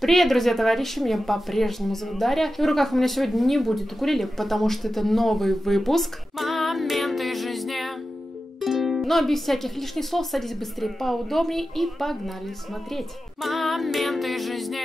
Привет, друзья, товарищи, меня по-прежнему зовут Дарья. И в руках у меня сегодня не будет укулеле, потому что это новый выпуск. Моменты жизни. Но без всяких лишних слов, садись быстрее поудобнее и погнали смотреть. Моменты жизни.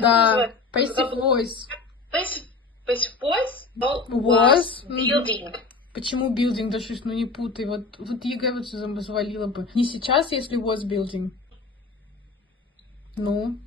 Да, passive voice. Passive, voice was, building. Почему building, да ну не путай. Вот, вот ЕГЭ вот завалило бы. Не сейчас, если was building. Ну,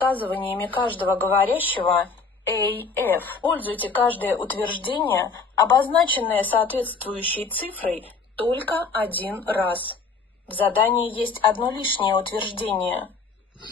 высказываниями каждого говорящего AF. Пользуйте каждое утверждение, обозначенное соответствующей цифрой, только один раз. В задании есть одно лишнее утверждение.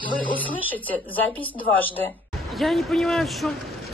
Вы услышите запись дважды. Я не понимаю, что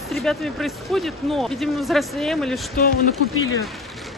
с ребятами происходит, но, видимо, взрослеем или что, накупили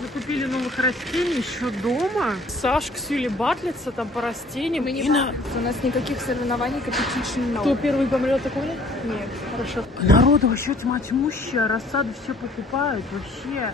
накупили новых растений еще дома. Сашка с Юлей батлится там по растениям. Мы не И на- у нас никаких соревнований competition Кто первый помрет, такой нет? Нет. Хорошо. Народу вообще тьма тьмущая, рассаду все покупают вообще.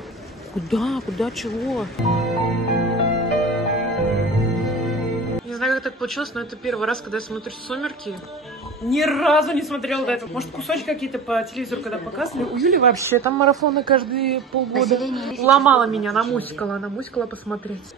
Куда, куда, чего? Не знаю, как так получилось, но это первый раз, когда я смотрю «Сумерки». Ни разу не смотрела до этого. Может, кусочки какие-то по телевизору, когда показывали. У Юли вообще там марафоны каждые полгода. Ломала меня, намусикала, намусикала посмотреть.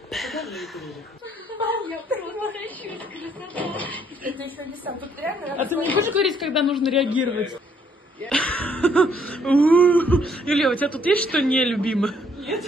А ты мне хочешь говорить, когда нужно реагировать? Юлия, у тебя тут есть что нелюбимо? Нет.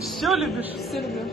Все любишь? Все люблю.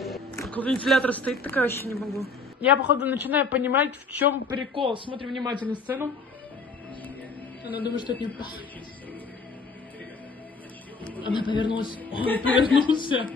Вентилятора стоит, такая вообще не могу. Я, походу, начинаю понимать, в чем прикол. Смотрю внимательно сцену. Она думает, что от нее пахнет. Она повернулась. Он повернулся.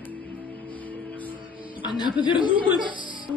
Она повернулась.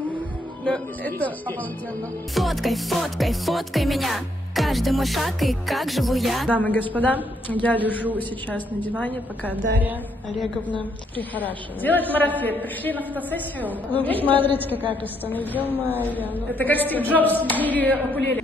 Да, это обалденно. Фоткай, фоткай, фоткай меня Каждый мой шаг и как живу я Дамы и господа, я лежу сейчас на диване, пока Дарья Олеговна прихорашивает. Делать марафет. Пришли на фотосессию. Вы посмотрите, какая красота. Ну, ё-моё, ну. Это как Стив Джобс в мире окулеле.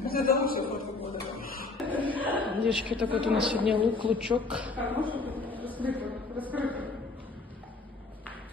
Девочки, так вот у нас сегодня лук, лучок.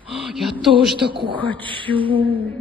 А, Я тоже такую хочу.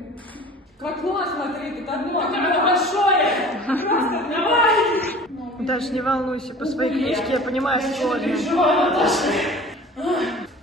Даже не волнуйся, по своей книжке я понимаю сложно.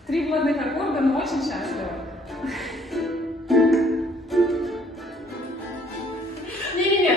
Три владных аккорда, но очень счастлива. Не-не-не.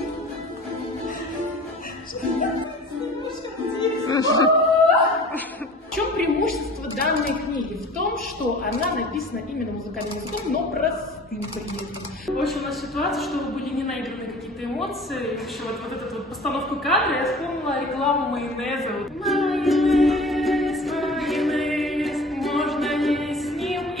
В чем преимущество данной книги? В том, что она написана именно музыкальным языком, но простым этом. В общем, у нас ситуация, что были не наиграны какие-то эмоции. И вообще вот, вот эту вот постановку кадра я вспомнила рекламу майонеза. Майонез, майонез, можно ли с ним и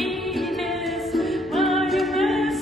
без? Майонез,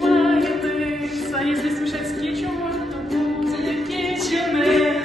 майонез. А если смешать с кетчупом, то будет кетчунез.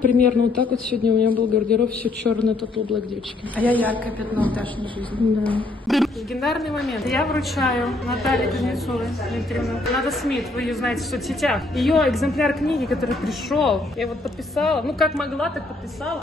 Примерно вот так вот сегодня у меня был гардероб, все черное, тату блэк девочки. А я яркое пятно Дашиной жизни. Легендарный момент. Я вручаю Наталье Кузнецовой Дмитриевну. Надо Смит, вы ее знаете в соцсетях. Ее экземпляр книги, который пришел. Я вот подписала. Ну, как могла, так подписала.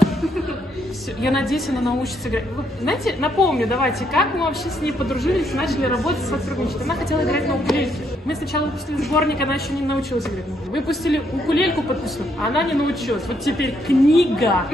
Всё. Я надеюсь, она научится играть. Знаете, напомню, давайте, как мы вообще с ней подружились начали работать сотрудничать. Она хотела играть на укулельке. Мы сначала выпустили сборник, она еще не научилась играть. Выпустили укулельку подписную, а она не научилась. Вот теперь книга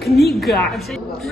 книга.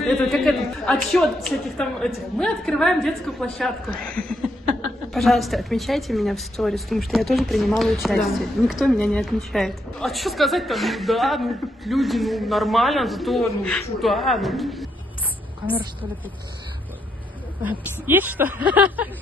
Это как этот отчет всяких там этих. Мы открываем детскую площадку. Пожалуйста, отмечайте меня в сторис, потому что я тоже принимала участие. Никто меня не отмечает. А что сказать-то? Ну да, ну люди, ну нормально, зато, ну да, ну. Камера, что ли, тут? Есть что?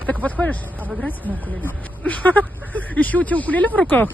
Так подходишь? А вы играете на укулеле? Еще у тебя укулеле в руках?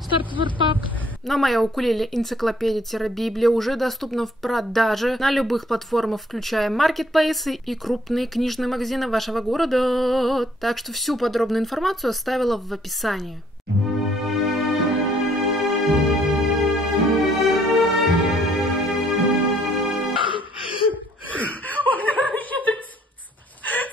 Стартовый пак. Но моя укулеле энциклопедия-библия уже доступна в продаже на любых платформах, включая маркетплейсы и крупные книжные магазины вашего города. Так что всю подробную информацию оставила в описании.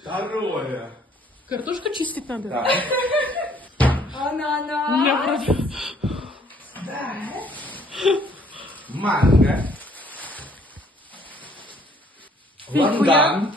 Второе. Картошку чистить надо? Да. Я вроде... Манго. Ланган.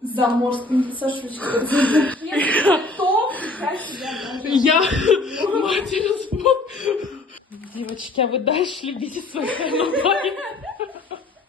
Заморским сошучкой. Я матери спот. Девочки, а вы дальше любите свои соревнования?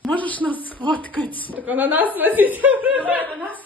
Можешь нас сфоткать? Так на нас возить. Давай на нас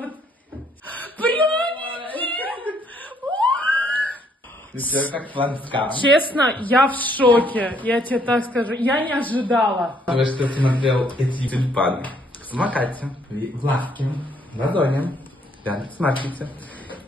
Вот. Пряники! Все как ланскан. Честно, я в шоке. Я тебе так скажу. Я не ожидала. Я что смотрел эти тюльпаны в самокате, в лавке, на зоне, в Яндекс.Маркете.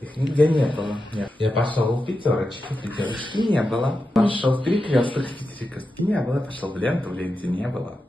Их нигде не было. Нет. Я пошел в пятерочку, пятерочки не было. Пошел в перекресток, в перекрестке не было. Пошел в ленту, в ленте не было.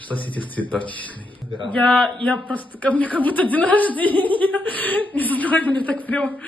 Что в цветочный. Я, я просто, ко мне как будто день рождения. Не знаю, мне так прям...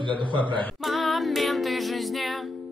Для духовой правильно. Моменты жизни.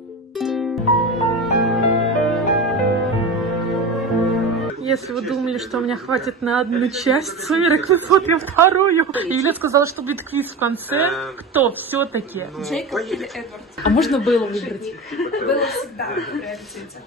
Если вы думали, что у меня хватит на одну часть сумерек, мы смотрим вторую. И Юля сказала, что будет квиз в конце. Кто все-таки? Джейкоб или Эдвард? А можно было выбрать? Было всегда в приоритете.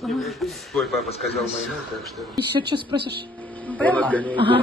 Твой папа сказал мою, так что... Еще что спросишь? Белла,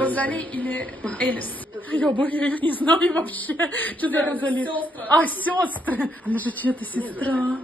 Розали или Элис? Я бы я её не знаю вообще. Что за Розали? Сестры. А, сестры! Она же чья-то сестра.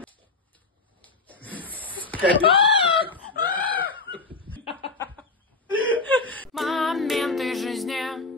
Моменты жизни.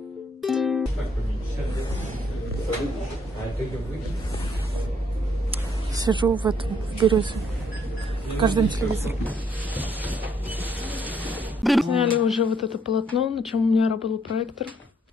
Сижу в этом, в березе. В каждом телевизоре. Сняли уже вот это полотно, на чем у меня работал проектор.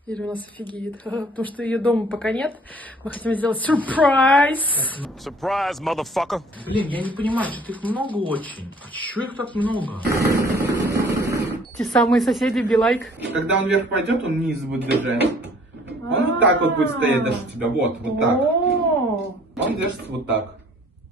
Ира у нас офигеет, потому что ее дома пока нет. Мы хотим сделать сюрприз. Surprise, motherfucker! Блин, я не понимаю, что их много очень. А их так много? Те самые соседи Билайк. Когда он вверх пойдет, он низ будет держать. Он вот так вот будет стоять даже у тебя. Вот, вот так. Он держится вот так.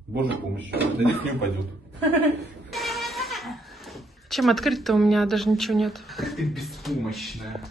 Божьей помощью. Надеюсь, не упадет. Чем открыть-то у меня даже ничего нет. Как ты беспомощная.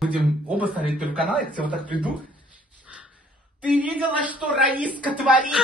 Будем оба смотреть первый канал, я к тебе вот так приду. Ты видела, что Раиска творит?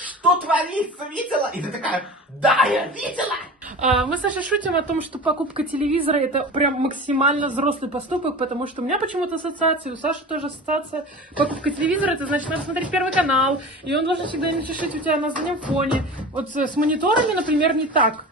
Что творится, видела? И ты такая, да, я видела! А, Мы с Сашей шутим о том, что покупка телевизора это прям максимально взрослый поступок, потому что у меня почему-то ассоциация, у Саши тоже ассоциация. Покупка телевизора, это значит, надо смотреть первый канал, и он должен всегда не чешить у тебя на заднем фоне. Вот с, с мониторами, например, не так.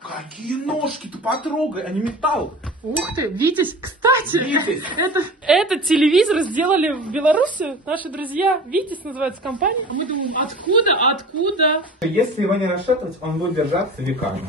Какие ножки, ты потрогай, они металл. Ух ты, Витязь, кстати, Витязь. Это, этот телевизор сделали в Беларуси, наши друзья, Витязь называется компания. Мы думаем, откуда, откуда? Если его не расшатывать, он будет держаться веками.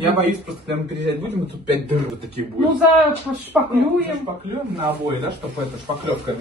Я боюсь, просто когда мы переезжать будем, и тут пять дыр вот такие будут. Ну, за шпаклюем. Шпаклюем на обои, да, чтобы эта шпаклевка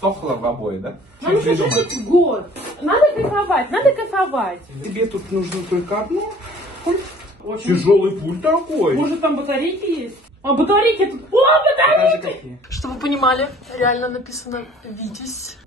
сохла в обои, да? Ну, чуть-чуть год. Надо кайфовать, надо кайфовать. Тебе тут нужно только одно. Очень. Тяжелый пульт такой. Может, там батарейки есть? А, батарейки тут. О, батарейки! Чтобы вы понимали, реально написано «Витязь».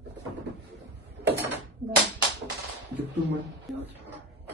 Я думаю.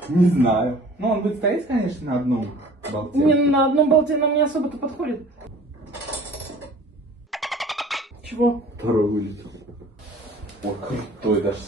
Не знаю. Ну, он будет стоять, конечно, на одном болте. Не, на одном болте нам не особо-то подходит. Чего? Второй вылетел. Ой, крутой даже.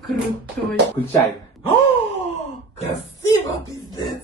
Крутой. Включай. О, красиво, пиздец.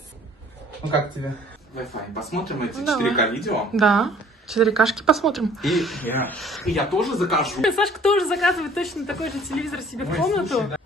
Ну как тебе? Wi-Fi. Посмотрим эти Давай. 4К видео. Да, 4Кашки посмотрим. И я, и я тоже закажу. Сашка тоже заказывает точно такой же телевизор себе в комнату. слушай, да.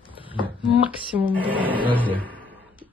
Максимум. Разве?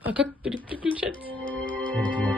А как пере- переключать? Вот, вот.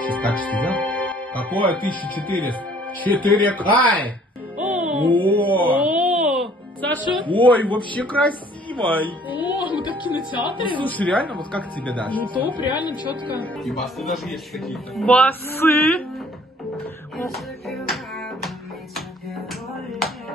Сейчас так что да? Какое 1400? 4К! О, О! о, Саша, Ой, вообще красиво! О, мы как в кинотеатре. Слушай, реально, вот как тебе даже? Ну, топ, реально четко. И басы даже есть какие-то. Басы.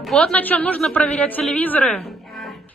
Вот на чем нужно проверять телевизоры.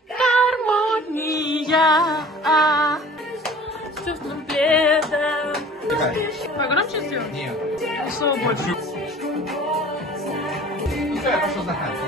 Гармония. С теплым пледом. Погромче сделать? Нет. Слава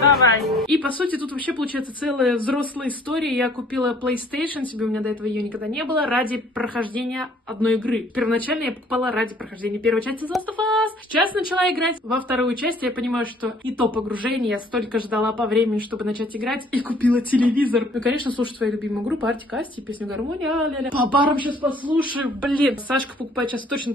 Давай. И по сути тут вообще получается целая взрослая история. Я купила PlayStation, себе у меня до этого ее никогда не было, ради прохождения одной игры. Первоначально я покупала ради прохождения первой части The Last of Us. Сейчас начала играть во вторую часть, я понимаю, что и то погружение я столько ждала по времени, чтобы начать играть, и купила телевизор. Ну, конечно, слушаю твою любимую группу Арти Касти, песню Гармония. ля-ля. По барам сейчас послушаю. Блин, Сашка покупает сейчас точно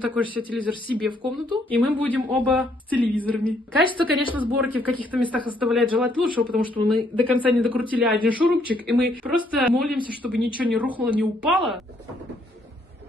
такой же себе телевизор себе в комнату, и мы будем оба с телевизорами. Качество, конечно, сборки в каких-то местах оставляет желать лучшего, потому что мы до конца не докрутили один шурупчик, и мы просто молимся, чтобы ничего не рухнуло, не упало.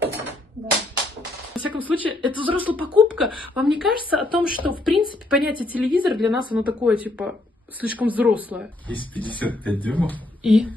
Во всяком случае, это взрослая покупка. Вам не кажется о том, что, в принципе, понятие телевизор для нас, оно такое, типа, слишком взрослое? Есть 55 дюймов, И?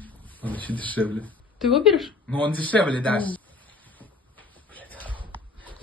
он еще дешевле. Ты его берешь? Ну, он дешевле, Даш.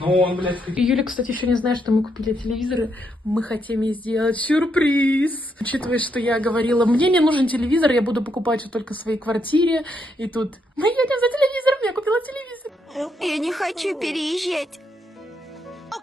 Ну, он, блядь, И Юля, кстати, еще не знает, что мы купили телевизоры. Мы хотим ей сделать сюрприз. Учитывая, что я говорила, мне не нужен телевизор, я буду покупать его только в своей квартире. И тут мы едем за телевизором, я купила телевизор. Я не хочу переезжать.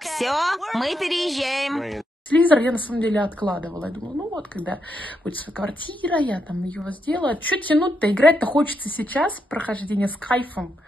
Все, мы переезжаем. Телевизор я на самом деле откладывала. Я думала, ну вот, когда будет своя квартира, я там ее сделаю. Что тянуть-то? Играть-то хочется сейчас, прохождение с кайфом.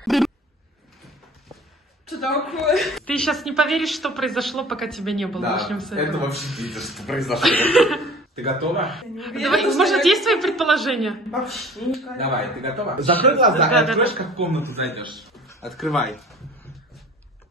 Сейчас не поверишь, что произошло, пока тебя не было. Да, Начнем с это этого. вообще пиздец, что произошло. Ты готова? Давай, можно есть твои предположения? Вообще никак. Давай, ты готова? Закрой глаза, Да, откроешь, как в комнату зайдешь. Открывай.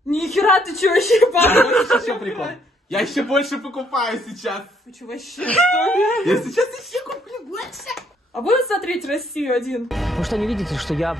Нихера ты что вообще, вот еще прикол. Я еще больше покупаю сейчас. Ты что вообще, что ли? Я сейчас еще куплю больше. А будем смотреть Россию один? Вы что, не видите, что я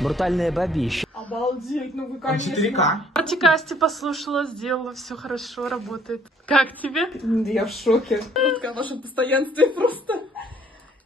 брутальное бабище? Обалдеть, ну вы, Он конечно. 4К. Артикасти послушала, сделала, все хорошо, работает. Как тебе? Да я в шоке. Шутка о вашем постоянстве просто.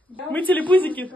Мы телепузики.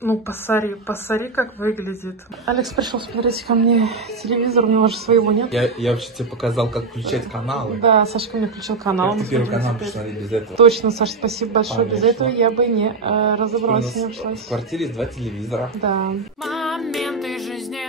Ну, посмотри, посмотри, как выглядит. Алекс пришел смотреть ко мне телевизор, у него же своего нет. Я, я вообще тебе показал, как включать каналы. Да, Сашка мне включил канал. Как ты первый канал посмотреть без этого? Точно, Саш, спасибо большое. Без Конечно. этого я бы не э, разобралась, не в обшлась. квартире есть два телевизора. Да. Моменты жизни.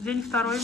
День второй.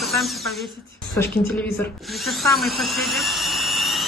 Пытаемся повесить. Сашкин телевизор. Те самые соседи.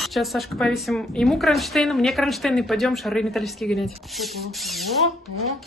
Сейчас, Сашка, повесим ему кронштейн, мне кронштейн, и пойдем шары металлические гонять. О, о.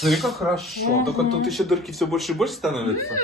Смотри, как хорошо. Только тут еще дырки все больше и больше становятся.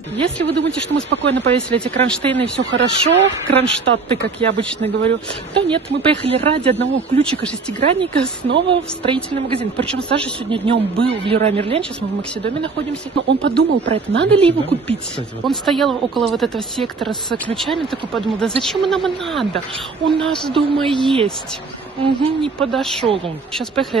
Если вы думаете, что мы спокойно повесили эти кронштейны и все хорошо, кронштадты, как я обычно говорю, то нет, мы поехали ради одного ключика шестигранника снова в строительный магазин. Причем Саша сегодня днем был в Леруа Мерлен, сейчас мы в Максидоме находимся. Но он подумал про это, надо ли его купить. Он стоял около вот этого сектора с ключами, такой подумал, да зачем нам надо? У нас дома есть. Угу, не подошел он. Сейчас поехали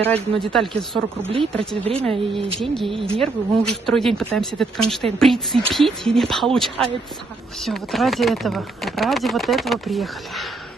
ради на детальки за 40 рублей, тратили время и деньги, и нервы. Мы уже второй день пытаемся этот кронштейн прицепить, и не получается. Все, вот ради этого, ради вот этого приехали.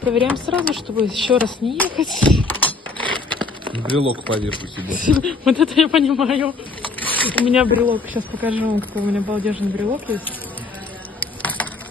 Проверяем сразу, чтобы еще раз не ехать. Брелок поверху себе. Вот это я понимаю. У меня брелок. Сейчас покажу вам, какой у меня балдежный брелок есть.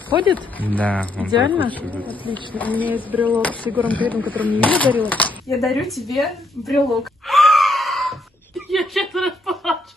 Ходит? Да, Идеально? Отлично. У меня есть брелок с Егором Кридом, который мне Юля дарила. Я дарю тебе брелок. Я сейчас расплачусь.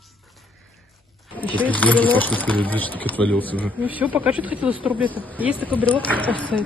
Еще есть брелок. две штуки отвалился уже. Ну все, пока что-то хотела 100 рублей-то. Есть такой брелок, кстати.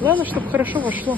Главное, чтобы хорошо вошло.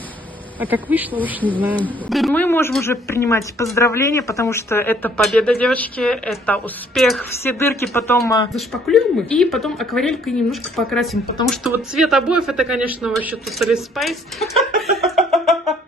А как вышло, уж не знаю. Мы можем уже принимать поздравления, потому что это победа, девочки, это успех. Все дырки потом а, зашпаклюем их и потом акварелькой немножко покрасим. Потому что вот цвет обоев, это, конечно, вообще totally spice.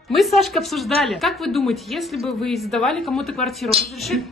Мы с Сашкой обсуждали. Как вы думаете, если бы вы сдавали кому-то квартиру, разрешили-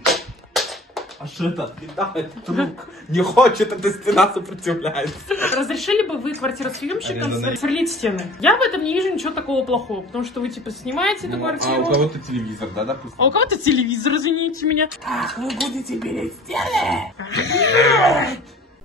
А что это отпитает друг? Не хочет, эта стена сопротивляется. Разрешили бы вы квартиросъемщикам Аренда на- сверлить стены? Я в этом не вижу ничего такого плохого, потому что вы, типа, снимаете эту Ну, а квартиру. у кого-то телевизор, да, допустим? А у кого-то телевизор, извините меня. Вы будете беречь стены?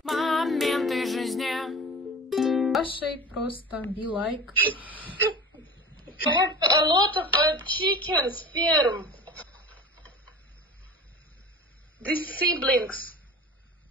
Моменты жизни. Вашей просто be like. I have a lot of uh, chicken sperm. These siblings.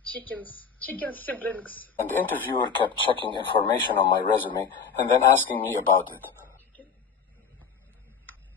Chickens. Chicken siblings. And the interviewer kept checking information on my resume and then asking me about it.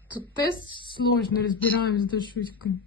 Тут тест сложно, разбираем с Дашуськой.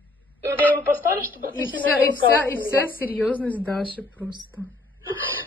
И вот я его поставлю, чтобы ты И вся, не и, вся, и вся серьезность Даши просто.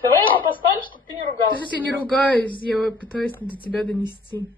Давай его поставлю, чтобы ты не ругался. Слушай, я не ругаюсь, я пытаюсь до тебя донести.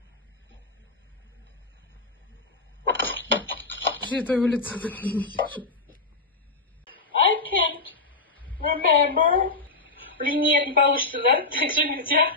Слушай, я твоего лица так не вижу. I can't remember. Блин, нет, не получится, да? Так же нельзя.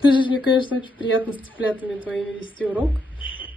Слушай, мне, конечно, очень приятно с цыплятами твоими вести урок.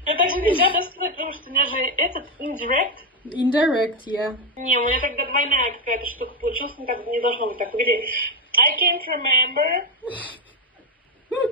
Я так же нельзя, да, сказать, потому что у меня же этот indirect. Indirect, я. Не, у меня тогда двойная какая-то штука получилась, мне как бы не должно быть так. Погоди. I can't remember.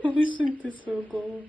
Высунь ты свою голову.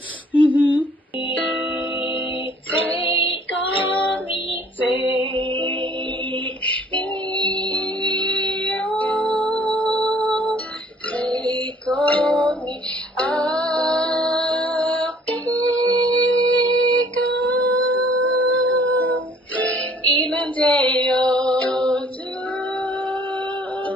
Mm-hmm. Take on me, take me.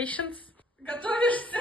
Easter decorations. Готовишься?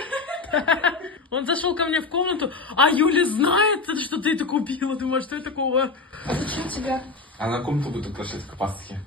Он зашел ко мне в комнату, а Юля знает, что ты это купила. Думаю, что это такого? А зачем тебя? Она комнату будет украшать к Пасхе.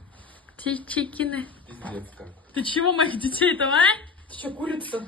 Чайкины. Пиздец как. Ты чего моих детей-то, а? Ты что, курица?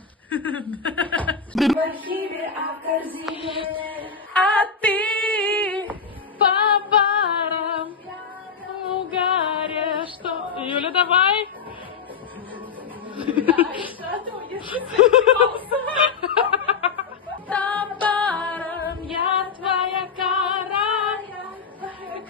А ты по барам угаре, что... Юля, давай. Табаром я твоя кара,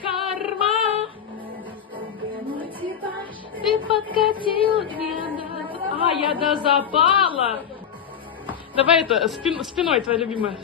карма. Ты подкатил мне, а я до запала. Давай это, спин- спиной твоя любимая.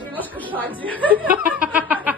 Немножко шади.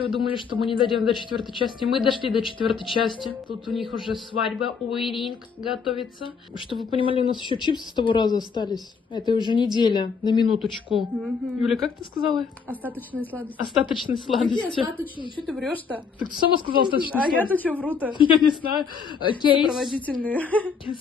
Если вы думали, что мы не дойдем до четвертой части, мы дошли до четвертой части. Тут у них уже свадьба, уиринг готовится. Чтобы вы понимали, у нас еще чипсы с того раза остались. Это уже неделя, на минуточку. Юля, как ты сказала? Остаточные сладости. Остаточные Какие сладости. остаточные? Что ты врешь-то? Так ты сама сказала остаточные А я-то сладости. что вру-то? Я не знаю. Э, Кейс. Проводительные.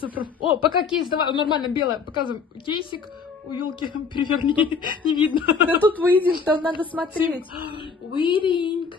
Сопро- О, пока кейс, давай, нормально, белое, показываем. Кейсик у Юлки, переверни, не видно. Да тут выйдешь, там надо смотреть. Waiting.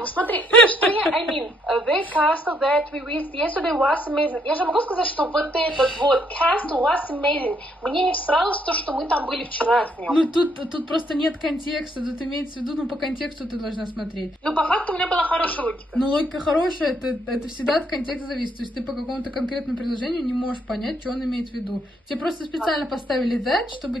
Ну смотри, что я, I mean, uh, the cast that we with yesterday was amazing. Я же могу сказать, что вот этот вот cast was amazing. Мне не всралось то, что мы там были вчера в нем. Ну тут, тут просто нет контекста, тут имеется в виду, ну по контексту ты должна смотреть. Ну, по факту у меня была хорошая логика. Но логика хорошая, это, это всегда от контекста зависит. То есть ты по какому-то конкретному предложению не можешь понять, что он имеет в виду. Тебе просто специально поставили that, чтобы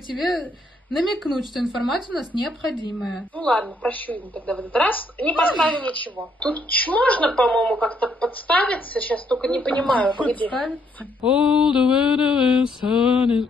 тебе намекнуть, что информация у нас необходимая. Ну ладно, прощу ему тогда в этот раз. Не поставим ничего. Тут ч- можно, по-моему, как-то подставиться. Сейчас только не понимаю. Погоди.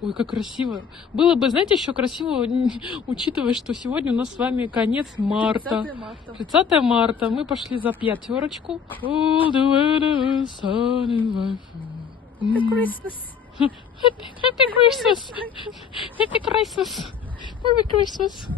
Ой, как красиво. Было бы, знаете, еще красиво, учитывая, что сегодня у нас с вами конец марта. 30 марта. 30 марта. Мы пошли за пятерочку. М. Christmas. Happy, happy Christmas! Happy Christmas! Merry Christmas!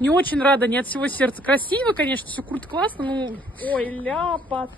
Не очень рада, не от всего сердца. Красиво, конечно, все круто, классно, ну... Ой, ляпота.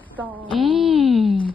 м.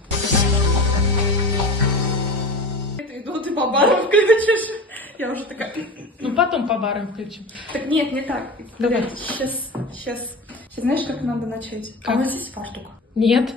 Иду, ты по барам включишь. Я уже такая... Ну, потом по барам включим. Так нет, не так. Давай, сейчас, сейчас. Сейчас знаешь, как надо начать? А у нас есть фартук. Нет.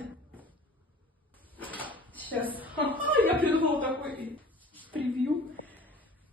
Сейчас. Я придумала такой превью.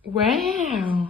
Вау!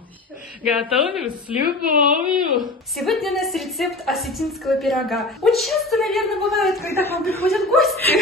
Готовлю с любовью. Сегодня у нас рецепт осетинского пирога. Очень часто, наверное, бывает, когда к вам приходят гости,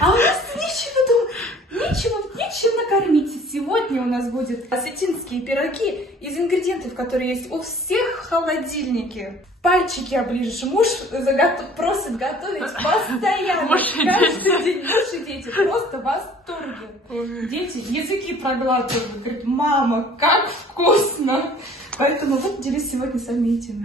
а у нас нечего дома, нечего, нечем накормить. Сегодня у нас будут осетинские пироги из ингредиентов, которые есть у всех в холодильнике. Пальчики оближешь. Муж заготов... просит готовить постоянно, каждый день. Муж и дети просто в восторге. Дети языки проглатывают. Говорят, мама, как вкусно. Поэтому вот делюсь сегодня с вами этим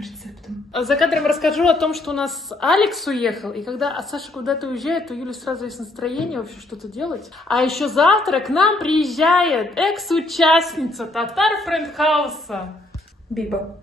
рецептом. За кадром расскажу о том, что у нас Алекс уехал, и когда Саша куда-то уезжает, у Юли сразу есть настроение вообще что-то делать. А еще завтра к нам приезжает экс-участница Татар Френдхауса. Биба.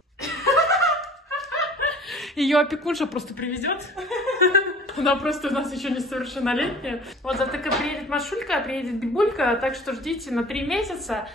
Ее опекунша просто привезет. Она просто у нас еще несовершеннолетняя. Вот завтра приедет Машулька, приедет Бибулька, так что ждите на три месяца.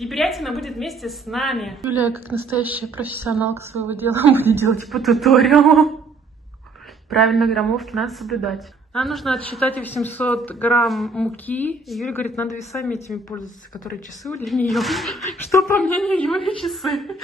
Бибрятина будет вместе с нами. Юлия, как настоящая профессионалка своего дела, будет делать по туториалу. Правильно граммовки надо соблюдать. Нам нужно отсчитать 800 грамм муки. Юля говорит, надо весами этими пользоваться, которые часы для нее. Что по мнению Юли часы?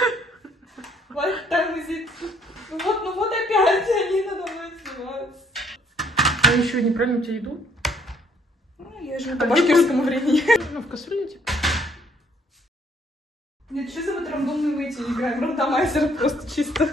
Вот так вот, ну вот, ну вот опять они надо мной издеваются. А еще неправильно у тебя еду? Ну, я же по башкирскому времени. Ну, в кастрюле, типа. Нет, что за вот рандомные мы эти играем? Рандомайзер просто чисто.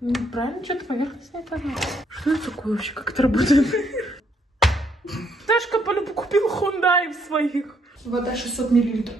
Ну, правильно, что-то поверхность не понятно. Что это такое вообще? Как это работает? Дашка полюбу купил Хундай своих. Вода 600 миллилитров.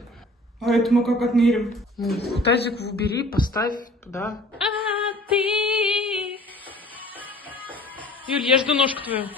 А это мы как отмерим? Ну, тазик убери, поставь туда. А ты... Юль, я жду ножку твою.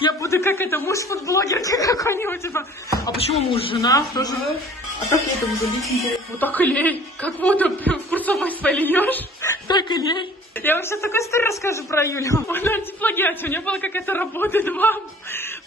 Я буду как это, муж фудблогерки какой-нибудь, типа. А почему муж, жена тоже? А как это залить? Вот так и лей. Как воду в курсовой своей льешь, так и лей. Я вообще такую историю расскажу про Юлю. Она антиплагиате, у нее была какая-то работа 2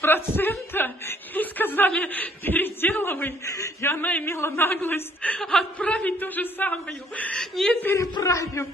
процента. И сказали, переделывай. И она имела наглость отправить то же самое. Не переправим.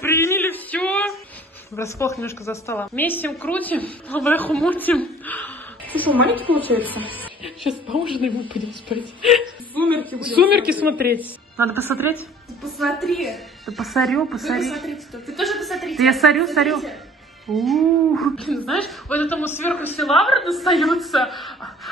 Приняли все. Врасплох немножко застала. Месим, крутим, вверху мутим. Слушай, маленький получается? Сейчас поужинаем и пойдем спать. Сумерки будем Сумерки смотреть. Надо посмотреть? Посмотри. Да посорю, Вы посорю. посмотрите. кто- Ты тоже посмотрите. Да я сорю, сорю. Посмотрите. У-у-у. Блин, Знаешь, вот этому сверху все лавры достаются,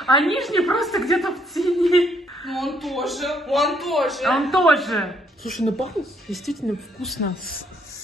а нижний просто где-то в тени. Ну он тоже, он тоже. А он тоже. Слушай, ну пахнет действительно вкусно,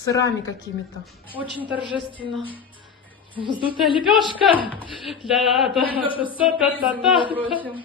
сырами какими-то. Очень торжественно. Вздутая лепешка. Да, да, та,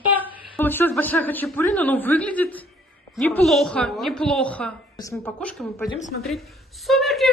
та. Получилась большая хачапурина, но выглядит неплохо, Хорошо. неплохо. Сейчас мы покушаем и пойдем смотреть «Сумерки».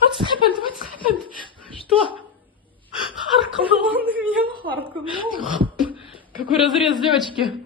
What's happened? What's happened? Что? Харкнул. Он меня харкнул. Какой разрез, девочки.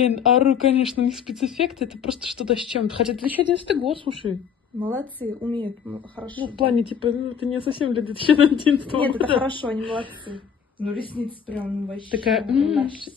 Блин, Ару, конечно, не спецэффект, это просто что-то с чем-то. Хотя 2011 год, слушай. Молодцы, умеют, ну, Ну, хорошо. в плане, типа, ну, это не совсем для 2011 Нет, года. это хорошо, они молодцы. Ну, ресницы прям вообще. Такая,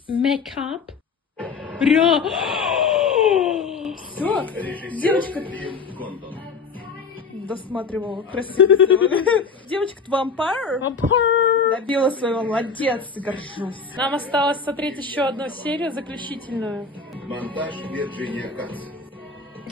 мейкап. Ре... Все, девочка досматривала, красиво. Девочка вампир добила своего, молодец, горжусь. Нам осталось смотреть еще одну серию, заключительную. Монтаж Вирджиния Кац.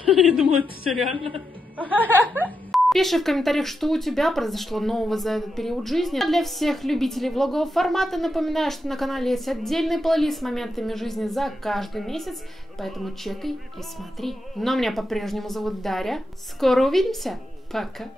Я думала, это все реально. Пиши в комментариях, что у тебя произошло нового за этот период жизни. А Для всех любителей влогового формата напоминаю, что на канале есть отдельный плейлист с моментами жизни за каждый месяц, поэтому чекай и смотри. Но меня по-прежнему зовут Дарья. Скоро увидимся. Пока.